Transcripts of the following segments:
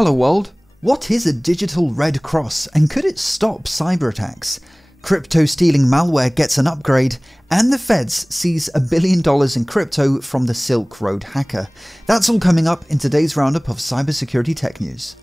Hello world! What is a digital Red Cross and could it stop cyber attacks? Crypto stealing malware gets an upgrade, and the feds seize a billion dollars in crypto from the Silk Road hacker. That's all coming up in today's roundup of cybersecurity tech news.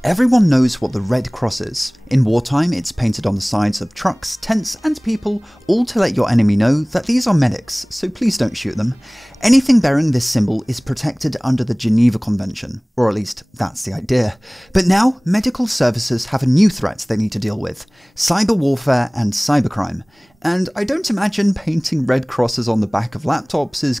Everyone knows what the Red Cross is. In wartime, it's painted on the sides of trucks, tents, and people, all to let your enemy know that these are medics, so please don't shoot them. Anything bearing this symbol is protected under the Geneva Convention, or at least that's the idea. But now, medical services have a new threat they need to deal with cyber warfare and cybercrime. And I don't imagine painting red crosses on the back of laptops is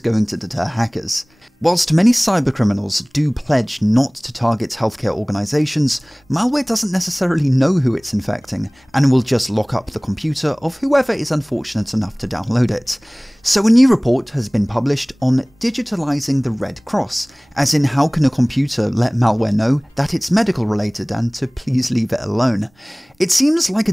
going to deter hackers. Whilst many cybercriminals do pledge not to target healthcare organizations, malware doesn't necessarily know who it's infecting and will just lock up the computer of whoever is unfortunate enough to download it. So a new report has been published on digitalising the Red Cross, as in how can a computer let malware know that it's medical related and to please leave it alone. It seems like a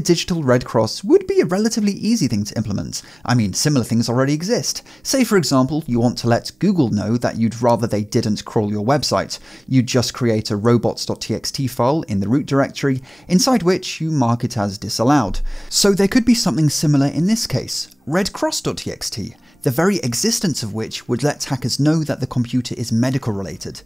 digital Red Cross would be a relatively easy thing to implement. I mean, similar things already exist. Say for example, you want to let Google know that you'd rather they didn't crawl your website. You'd just create a robots.txt file in the root directory, inside which you mark it as disallowed. So there could be something similar in this case, redcross.txt the very existence of which would let hackers know that the computer is medical related.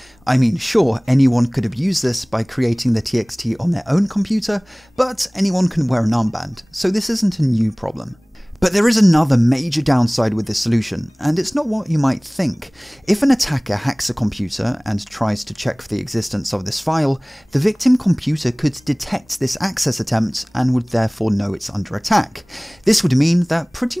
I mean, sure, anyone could have used this by creating the TXT on their own computer, but anyone can wear an armband, so this isn't a new problem. But there is another major downside with this solution, and it's not what you might think. If an attacker hacks a computer and tries to check for the existence of this file, the victim computer could detect this access attempt and would therefore know it's under attack. This would mean that pretty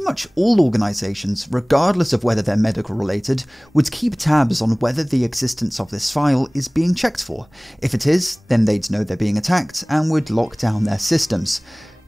much all organizations, regardless of whether they're medical related, would keep tabs on whether the existence of this file is being checked for. If it is, then they'd know they're being attacked and would lock down their systems.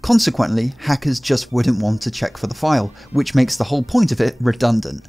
Consequently, hackers just wouldn't want to check for the file, which makes the whole point of it redundant.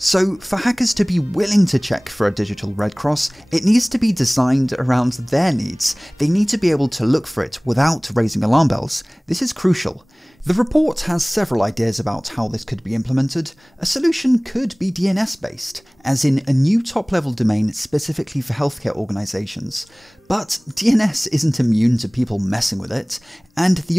So, for hackers to be willing to check for a digital Red Cross, it needs to be designed around their needs. They need to be able to look for it without raising alarm bells. This is crucial. The report has several ideas about how this could be implemented. A solution could be DNS based, as in a new top level domain specifically for healthcare organisations. But DNS isn't immune to people messing with it, and the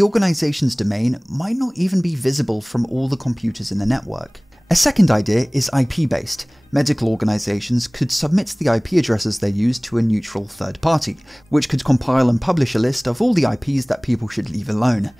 organisation's domain might not even be visible from all the computers in the network. A second idea is IP based. Medical organisations could submit the IP addresses they use to a neutral third party, which could compile and publish a list of all the IPs that people should leave alone.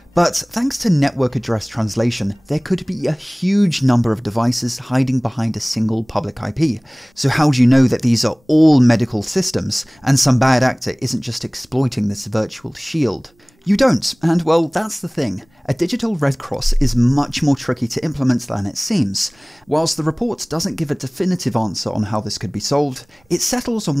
But thanks to network address translation, there could be a huge number of devices hiding behind a single public IP. So how do you know that these are all medical systems, and some bad actor isn't just exploiting this virtual shield? You don't, and well, that's the thing. A digital Red Cross is much more tricky to implement than it seems. Whilst the report doesn't give a definitive answer on how this could be solved, it settles on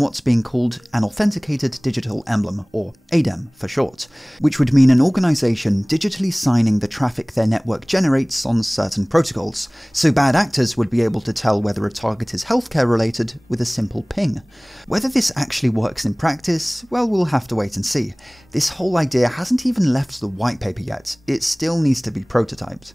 what's being called an Authenticated Digital Emblem, or ADEM for short, which would mean an organisation digitally signing the traffic their network generates on certain protocols, so bad actors would be able to tell whether a target is healthcare related with a simple ping. Whether this actually works in practice, well, we'll have to wait and see. This whole idea hasn't even left the white paper yet, it still needs to be prototyped.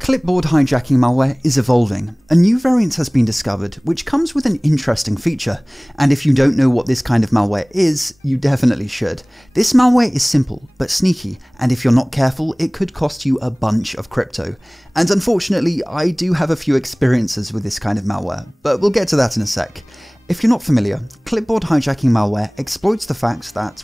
Clipboard hijacking malware is evolving. A new variant has been discovered, which comes with an interesting feature, and if you don't know what this kind of malware is, you definitely should. This malware is simple, but sneaky, and if you're not careful, it could cost you a bunch of crypto. And unfortunately, I do have a few experiences with this kind of malware, but we'll get to that in a sec. If you're not familiar, clipboard hijacking malware exploits the fact that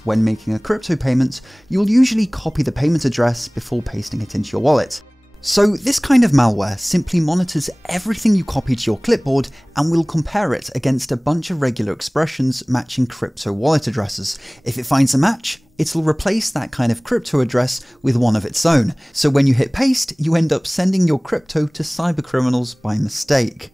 when making a crypto payment, you'll usually copy the payment address before pasting it into your wallet. So this kind of malware simply monitors everything you copy to your clipboard and will compare it against a bunch of regular expressions matching crypto wallet addresses. If it finds a match, it'll replace that kind of crypto address with one of its own. So when you hit paste, you end up sending your crypto to cybercriminals by mistake.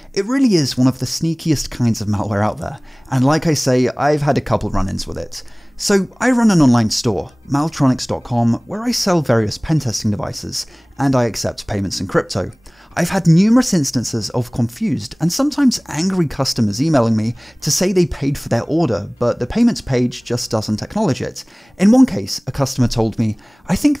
It really is one of the sneakiest kinds of malware out there, and like I say, I've had a couple run-ins with it. So I run an online store, Maltronics.com, where I sell various pen testing devices, and I accept payments in crypto. I've had numerous instances of confused and sometimes angry customers emailing me to say they paid for their order, but the payments page just doesn't acknowledge it. In one case, a customer told me, I think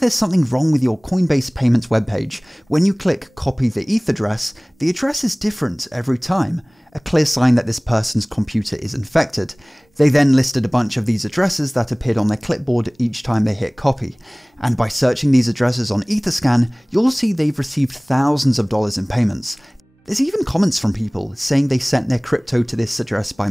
there's something wrong with your Coinbase payments webpage. When you click copy the ETH address, the address is different every time. A clear sign that this person's computer is infected. They then listed a bunch of these addresses that appeared on their clipboard each time they hit copy. And by searching these addresses on Etherscan, you'll see they've received thousands of dollars in payments. There's even comments from people saying they sent their crypto to this address by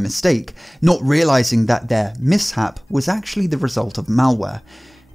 mistake, not realizing that their mishap was actually the result of malware.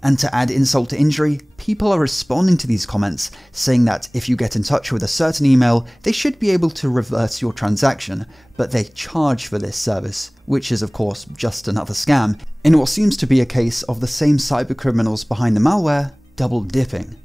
And to add insult to injury, people are responding to these comments, saying that if you get in touch with a certain email, they should be able to reverse your transaction, but they charge for this service, which is of course just another scam, in what seems to be a case of the same cybercriminals behind the malware double dipping.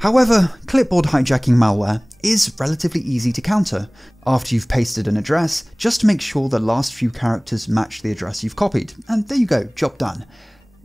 However, clipboard hijacking malware is relatively easy to counter. After you've pasted an address, just make sure the last few characters match the address you've copied, and there you go, job done.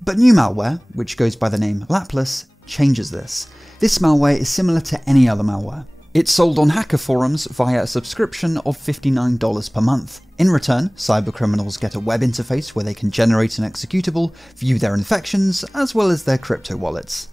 But new malware, which goes by the name Laplas, changes this. This malware is similar to any other malware. It's sold on hacker forums via a subscription of $59 per month. In return, cybercriminals get a web interface where they can generate an executable, view their infections, as well as their crypto wallets.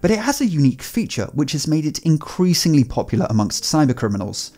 But it has a unique feature which has made it increasingly popular amongst cybercriminals.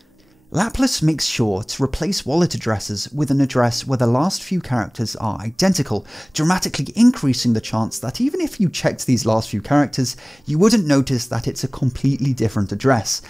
Laplas makes sure to replace wallet addresses with an address where the last few characters are identical, dramatically increasing the chance that even if you checked these last few characters, you wouldn't notice that it's a completely different address.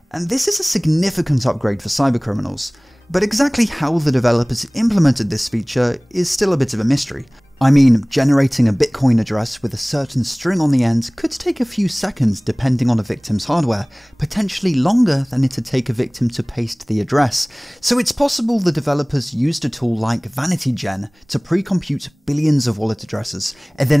And this is a significant upgrade for cybercriminals. But exactly how the developers implemented this feature is still a bit of a mystery. I mean, generating a Bitcoin address with a certain string on the end could take a few seconds depending on a victim's hardware, potentially longer than it'd take a victim to paste the address. So it's possible the developers used a tool like VanityGen to pre-compute billions of wallet addresses, and then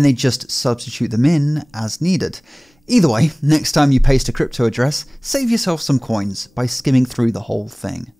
they just substitute them in as needed. Either way, next time you paste a crypto address, save yourself some coins by skimming through the whole thing.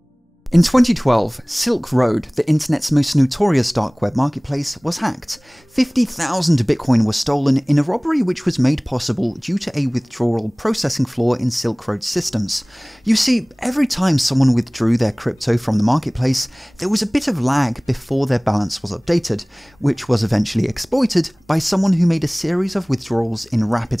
In 2012, Silk Road, the internet's most notorious dark web marketplace, was hacked. 50,000 Bitcoin was stolen in a robbery which was made possible due to a withdrawal processing flaw in Silk Road systems. You see, every time someone withdrew their crypto from the marketplace, there was a bit of lag before their balance was updated, which was eventually exploited by someone who made a series of withdrawals in rapid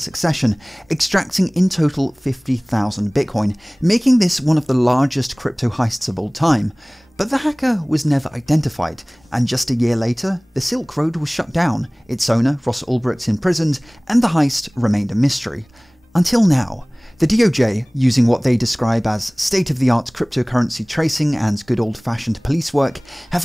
succession, extracting in total 50,000 Bitcoin, making this one of the largest crypto heists of all time. But the hacker was never identified, and just a year later, the Silk Road was shut down, its owner, Ross Ulbricht, imprisoned, and the heist remained a mystery. Until now. The DOJ, using what they describe as state-of-the-art cryptocurrency tracing and good old-fashioned police work, have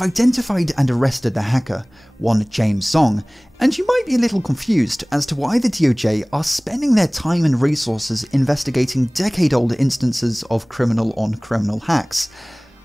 identified and arrested the hacker, one James Zhong, and you might be a little confused as to why the DOJ are spending their time and resources investigating decade-old instances of criminal-on-criminal hacks.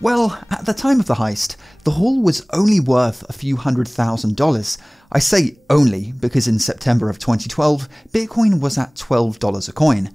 Well, at the time of the heist, the haul was only worth a few hundred thousand dollars. I say only because in September of 2012, Bitcoin was at $12 a coin.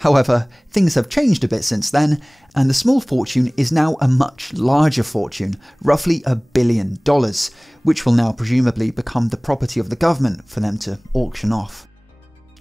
However, things have changed a bit since then, and the small fortune is now a much larger fortune, roughly a billion dollars, which will now presumably become the property of the government for them to auction off.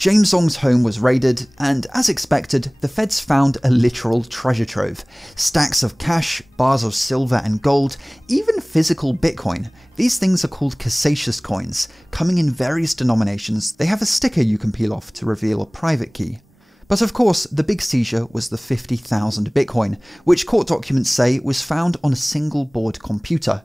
James Zhong's home was raided, and as expected, the feds found a literal treasure trove. Stacks of cash, bars of silver and gold, even physical Bitcoin. These things are called Casascius coins. Coming in various denominations, they have a sticker you can peel off to reveal a private key. But of course, the big seizure was the 50,000 Bitcoin, which court documents say was found on a single board computer,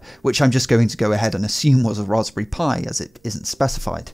which I'm just going to go ahead and assume was a Raspberry Pi as it isn't specified.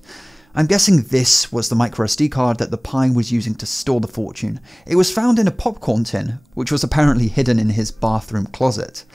I'm guessing this was the microSD card that the Pi was using to store the fortune. It was found in a popcorn tin, which was apparently hidden in his bathroom closet.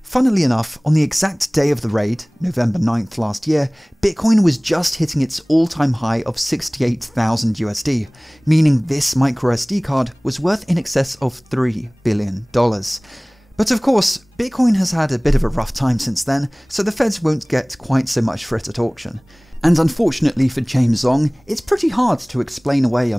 Funnily enough, on the exact day of the raid, November 9th last year, Bitcoin was just hitting its all-time high of 68,000 USD, meaning this microSD card was worth in excess of $3 billion. But of course, Bitcoin has had a bit of a rough time since then, so the feds won't get quite so much for it at auction. And unfortunately for James Zhong, it's pretty hard to explain away a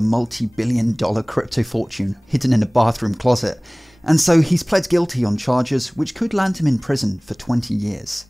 multi-billion dollar crypto fortune hidden in a bathroom closet, and so he's pled guilty on charges which could land him in prison for 20 years.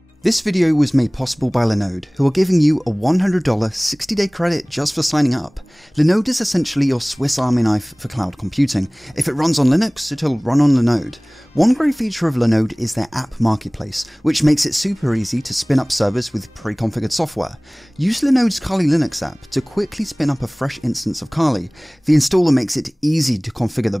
This video was made possible by Linode, who are giving you a $100 60-day credit just for signing up. Linode is essentially your Swiss army knife for cloud computing. If it runs on Linux, it'll run on Linode. One great feature of Linode is their app marketplace, which makes it super easy to spin up servers with pre-configured software. Use Linode's Kali Linux app to quickly spin up a fresh instance of Kali. The installer makes it easy to configure the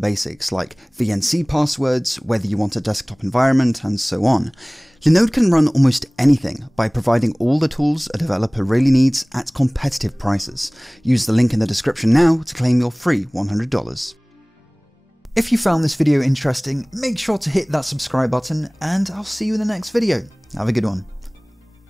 basics like VNC passwords, whether you want a desktop environment, and so on. Linode can run almost anything by providing all the tools a developer really needs at competitive prices. Use the link in the description now to claim your free $100. If you found this video interesting, make sure to hit that subscribe button and I'll see you in the next video. Have a good one.